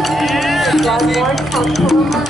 Broadmoor, Tacoma,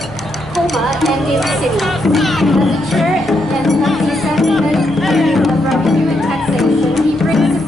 Coma, and City. As a chair and he brings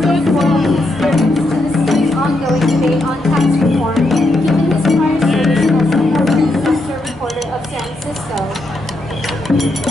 experience to the city's ongoing debate on tax reform, given his the reporter of San Francisco.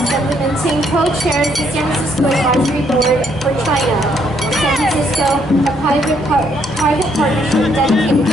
Assemblyman Ting co-chairs the San Francisco Advisory Board for China. San Francisco, a private, par- private partnership dedicated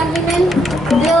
Assemblyman Bill.